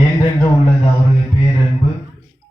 என்றென்று உள்ளது அவரது பேரன்பு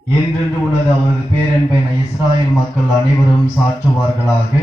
என்றென்று உள்ளது அவரது பேரன்பை இஸ்ராயல் மக்கள் அனைவரும் சாற்றுவார்களாக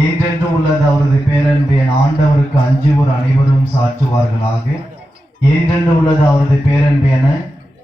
என்றென்று உள்ளது அவரது பேரன்பு என் ஆண்டவருக்கு அஞ்சுவோர் அனைவரும் சாற்றுவார்களாக என்றென்று உள்ளது அவரது பேரன்பு என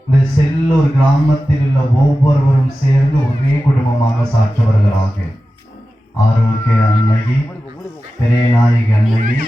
இந்த செல்லூர் கிராமத்தில் உள்ள ஒவ்வொருவரும் சேர்ந்து ஒரே குடும்பமாக சாற்றுவார்களாக ஆரோக்கிய அன்னையை பெரிய நாயகி அன்னையை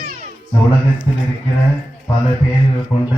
இந்த உலகத்தில் இருக்கிற பல பேர்கள் கொண்ட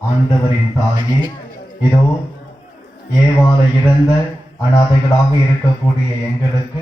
ஆண்டவரின் தாயே இதோ ஏவால இழந்த அனாதைகளாக இருக்கக்கூடிய எங்களுக்கு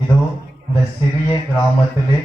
இதோ இந்த சிறிய கிராமத்திலே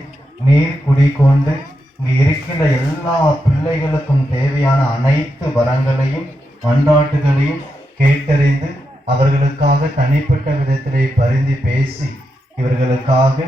நீர் குடிக்கொண்டு இங்கு இருக்கிற எல்லா பிள்ளைகளுக்கும் தேவையான அனைத்து வரங்களையும் மன்றாட்டுகளையும் கேட்டறிந்து அவர்களுக்காக தனிப்பட்ட விதத்திலே பரிந்து பேசி இவர்களுக்காக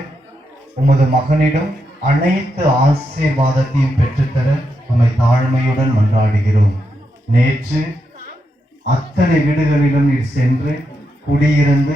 உமது மகனிடம் அனைத்து ஆசீர்வாதத்தையும் பெற்றுத்தர உம்மை தாழ்மையுடன் மன்றாடுகிறோம். நேற்று அத்தனை வீடுகளிலும் நீர் சென்று குடியிருந்து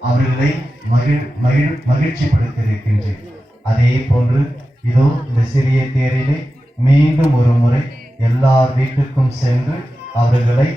அவர்களை மகிழ் மகிழ் மகிழ்ச்சிப்படுத்தியிருக்கின்றேன் அதே போன்று இதோ இந்த சிறிய தேரிலே மீண்டும் ஒரு முறை எல்லார் வீட்டுக்கும் சென்று அவர்களை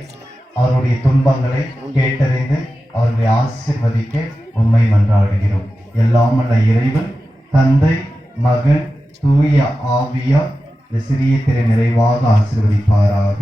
அவருடைய துன்பங்களை கேட்டறிந்து அவர்களை ஆசிர்வதிக்க உண்மை மன்றாடுகிறோம். எல்லாம் அல்ல இறைவன் தந்தை மகன் தூய ஆவியா இந்த சிறிய திரை நிறைவாக ஆசிர்வதிப்பாராக.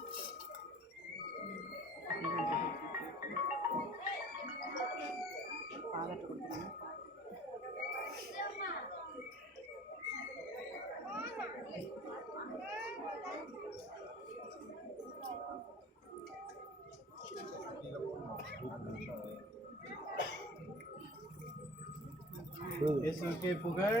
இயேசுவுக்கே புகழ்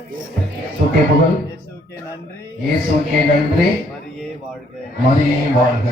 சுக்கே புகழ் இயேசுவுக்கே நன்றி இயேசுக்கே நன்றி மரியே வாழ்க மரியே வாழ்க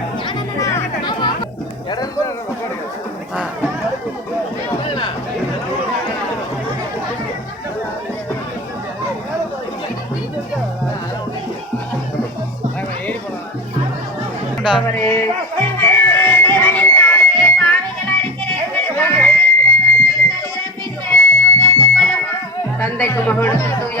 தந்தைக்கு மகனுக்கு தூய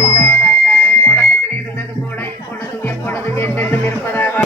உண்டாவதாக. தொடக்கத்தில் இருந்தது போல இப்பொழுதும் எப்பொழுதும் என்றென்றும் இருப்பதாக.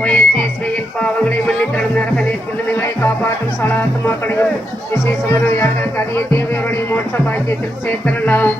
ஒயச்சேஸ்வையின் பாவங்களை மன்னித்தலும் நரக நேர்ப்பிள்ளைகளை காப்பாற்றும் சலாத்மாக்களையும் விசேஷமான யாருக்கு அதிக தேவையோருடைய மோட்ச பாக்கியத்தில் சேர்த்தரலாம்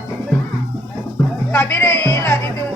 கபிரையில் அதிது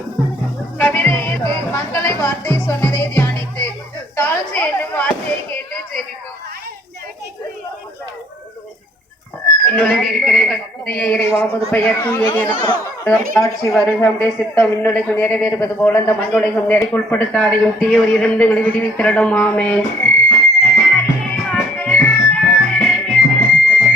சித்தம் நிறைவேறுவது போல இந்த மண்ணுலகம் நிறைக்குட்படுத்தாதையும் தீயோர் இருந்து எங்களை விடுவித்திரடும் ஆமே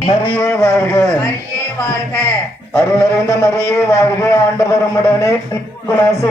மரியே வாழ்க. அருள் நிறைந்த மரியே வாழ்க.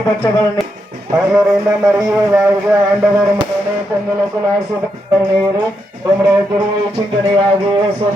பெற்றவள் நீ. நிறைந்த மரியே வாழ்க ஆண்டவருமுடனே பெண்களுக்குள் ஆசை பெற்றவள் நீரே உம்முடைய திருச்சிந்தனையாக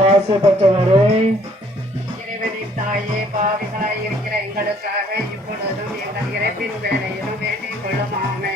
ஆசை பெற்றவரே தாயே பாவிகளாய் இருக்கிற எங்களுக்காக இப்பொழுதும் எங்கள் இறைப்பின் வேலையிலும் வேண்டிக் கொள்ளும் ஆசை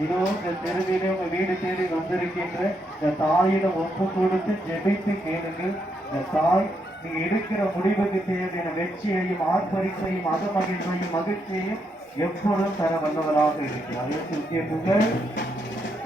இதோ இந்த தெருவிலே உங்க வீடு தேடி வந்திருக்கின்ற இந்த தாயிடம் ஒப்பு கொடுத்து ஜெபித்து கேளுங்கள். இந்த தாய் நீங்க எடுக்கிற முடிவுக்கு தேவையான வெற்றியையும் ஆர்ப்பரிப்பையும் அகமகிழ்வையும் மகிழ்ச்சியையும் எப்பொழுதும் தர வந்தவராக இருக்கிறார். இயேசுக்கே புகழ்.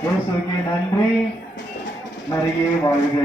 இயேசுக்கே நன்றி. நிறைய வாழ்க.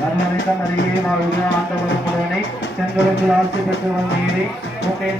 நன்மனித நிறைய வாழ்க. ஆண்டவர் முருகனை செங்கலுக்கு ஆட்சி பெற்று நீரே உங்கள்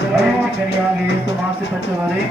கனியாக இயேசு ஆசி பெற்றவரே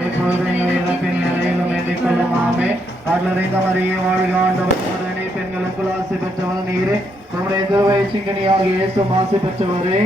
இப்பொழுது எங்கள் நிலையிலும் வேண்டிக் கொள்ளும் ஆமே அருளறிந்த வாழ்க ஆண்டவரும் பெண்களுக்குள் ஆசி பெற்றவர் நீரே உங்களுடைய திருவயிற்றின் கனியாக இயேசு ஆசி பெற்றவரே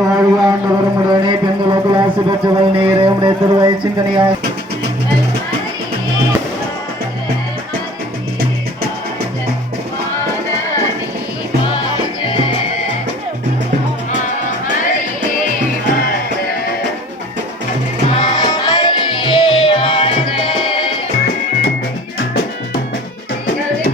வாழ்க ஆண்டவரும் உடனே பெண்களுக்குள் பெற்றவர் நீரே. உடைய திருவயிற்றின் கனியாக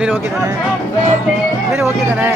சரி ஓகே தானே? சரி ஓகே தானே?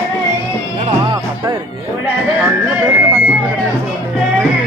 என்னடா அவன் இன்னும் பேருக்கு மாட்டி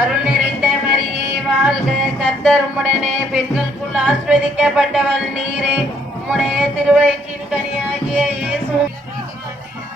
அருள் நிறைந்த மரியே வாழ்க. கர்த்தர் உம்முடனே பெண்களுக்குள் ஆஸ்வதிக்கப்பட்டவள் நீரே. உம்முடைய திருவயிற்றின் கனியாகிய இயேசு.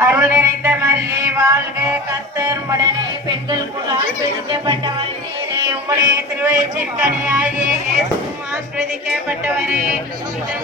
அருள் நிறைந்த மரியே வாழ்க. கர்த்தர் உம்முடனே பெண்களுக்குள் ஆஸ்வதிக்கப்பட்டவள் நீரே. உம்முடைய திருவயிற்றின் கனியாகிய இயேசு ஆஸ்வதிக்கப்பட்டவரே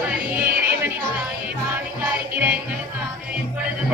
மரியே இறைவனின் தாயே பாவிகளாய் இருக்கிற எங்களுக்காக எப்பொழுதும்.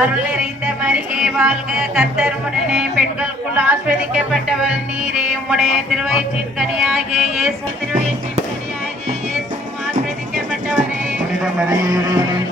அருள் நிறைந்த மரியே வாழ்க. கர்த்தர் உடனே பெண்களுக்குள் ஆஸ்வதிக்கப்பட்டவள். நீரே உம்முடைய திருவயிற்றின் கனியாகிய இயேசு திருவயிற்றின் கனியாகிய இயேசு ஆஸ்வதிக்கப்பட்டவரே புனித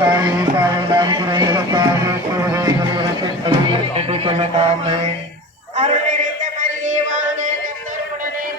தாயே மரியே வாழ்க.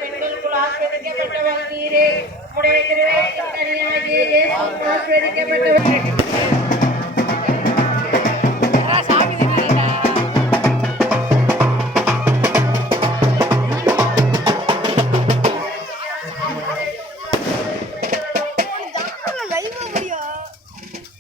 பெண்களுக்குள் ஆஸ்வதிக்கப்பட்டவள். நீரே உம்முடைய திருவயிற்றின் கனியாகிய இயேசு ஆஸ்வதிக்கப்பட்டவரே.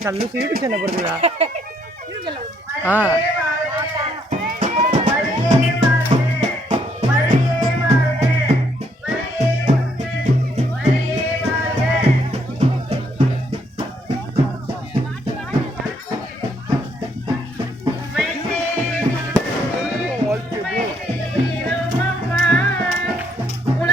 கல்லு சீட்டு சென்ன போடுறா ஆ.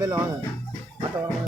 போயிடலாம் வாங்க. ஆட்டோ வாங்க.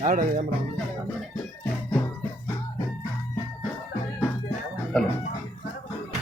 யாரோட கேமரா ஹலோ.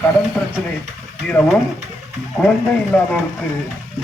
கடன் பிரச்சனை தீரவும் குழந்தை இல்லாதவருக்கு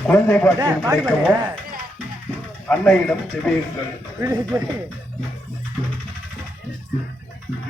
குழந்தை பாக்கியம் கிடைக்கவும் அன்னையிடம் ஜெபியுங்கள்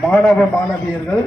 மாணவ மாணவியர்கள்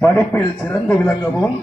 படிப்பில் சிறந்து விளங்கவும்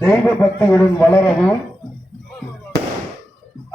தெய்வ பக்தியுடன் வளரவும்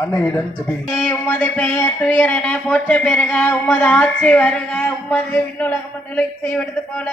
அன்னையிடம் ஜெபி. உமது பெயர் துயர் என போற்ற பெறுக உமது ஆட்சி வருக உமது விண்ணுலக மக்களை செய்வது போல.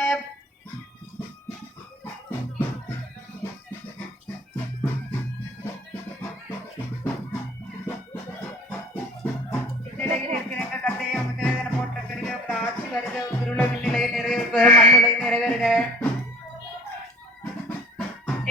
விண்ணுலகில் இருக்கிற எங்கள் போற்ற பெறுக உமது ஆட்சி வருக உமது திருவுளம் விண்ணுலகில் நிறைவேறுக மண்ணுலகில் நிறைவேறுக.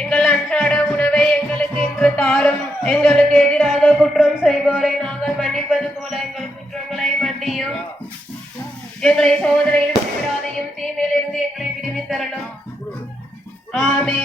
எங்கள் அன்றாட உணவை எங்களுக்கு இன்று தாரும். எங்களுக்கு எதிராக குற்றம் செய்வோரை நாங்கள் மன்னிப்பது போல எங்கள் குற்றங்களை மன்னியும். எங்களை சோதனையில் விடாதையும் தீமையிலிருந்து எங்களை விடுவித்தரணும். ஆமே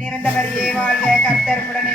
நிறந்தவரியே வாழ்க. கர்த்தர் உடனே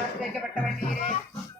ஆசிரியக்கப்பட்டவர் நீரே.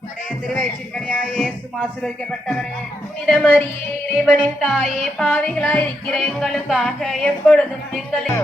உடைய திருவயிற்றின் கனியாய் இயேசு ஆசீர்வதிக்கப்பட்டவரே. புனித மரியே இறைவனின் தாயே பாவிகளாய் இருக்கிற எங்களுக்காக எப்பொழுதும் எங்களை